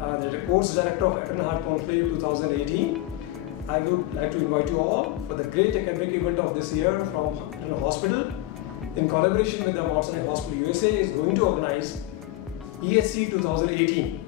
Uh, Course Director of Eternal Heart Conclave 2018. I would like to invite you all for the great academic event of this year from Eternal Hospital in collaboration with the Mount Sinai Hospital USA is going to organize EHC 2018.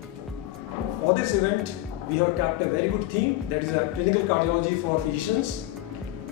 For this event, we have kept a very good theme that is a clinical cardiology for physicians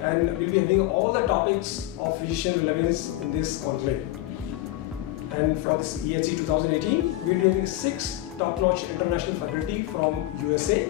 and we'll be having all the topics of physician relevance in this conclave. And for this EHC 2018, we're having six top-notch international faculty from USA.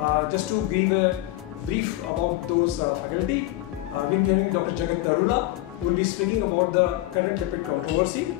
Uh, just to give a brief about those uh, faculty, uh, we're having Dr. Jagat Narula, who will be speaking about the current lipid controversy,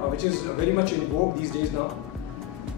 uh, which is very much in vogue these days now.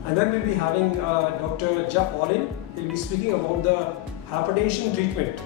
And then we'll be having uh, Dr. Jeff Olin. He'll be speaking about the hypertension treatment.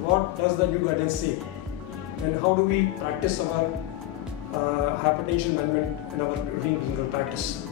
What does the new guidance say? And how do we practice our uh, hypertension management in our routine clinical practice?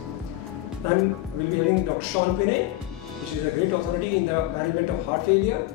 Then we'll be having Dr. Sean Pinney, which is a great authority in the management of heart failure.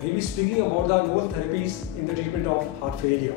He'll be speaking about the novel therapies in the treatment of heart failure.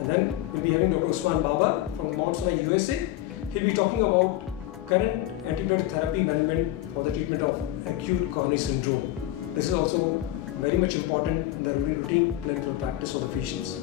And then we'll be having Dr. Usman Baber from Mount Sinai USA. He'll be talking about current antidote therapy management for the treatment of acute coronary syndrome. This is also very much important in the routine clinical practice of the patients.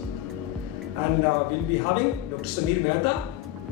And uh, we'll be having Dr. Samir Mehta,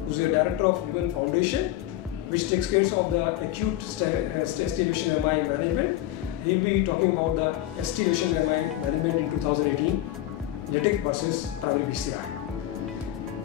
who's the director of Lumen Foundation, which takes care of the acute st- stimulation MI management. He'll be talking about the ST elevation MI management in 2018, lytic versus primary PCI.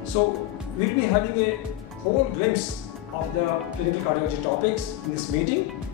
So we'll be having a whole glimpse of the clinical cardiology topics in this meeting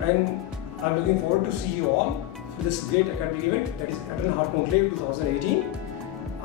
and I'm looking forward to see you all for this great academic event that is Eternal Heart Conclave 2018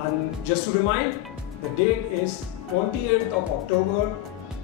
and just to remind the date is 28th of October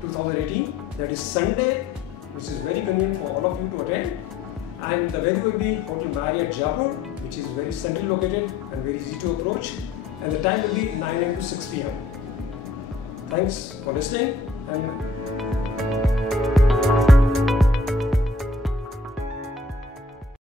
2018 that is Sunday which is very convenient for all of you to attend. And the venue will be Hotel Marriott Jaipur which is very centrally located and very easy to approach. And the time will be 9 am to 6 pm. Thanks for listening and